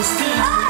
Christina.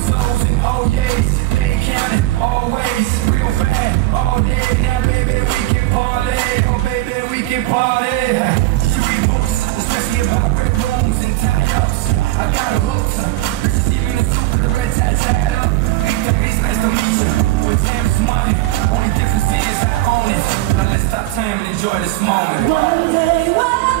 With time is money, only difference is I own it. Now let's stop time and enjoy this moment. One day when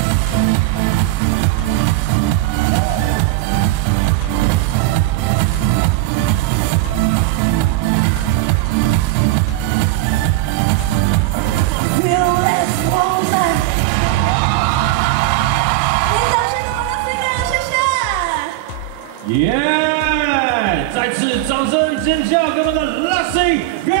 声尖叫给我们的 Luxy Girls。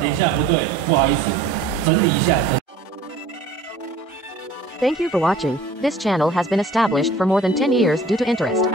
等一下，不对，不好意思，整理一下。整 Thank you for watching. This channel has been established for more than 10 years due to interest.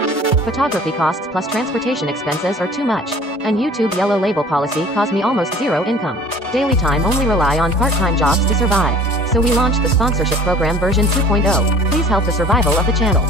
Photography costs plus transportation expenses are too much, and YouTube yellow label policy caused me almost zero income. Daily time only rely on part-time jobs to survive. So we launched the sponsorship program version 2.0. Please help the survival of the channel.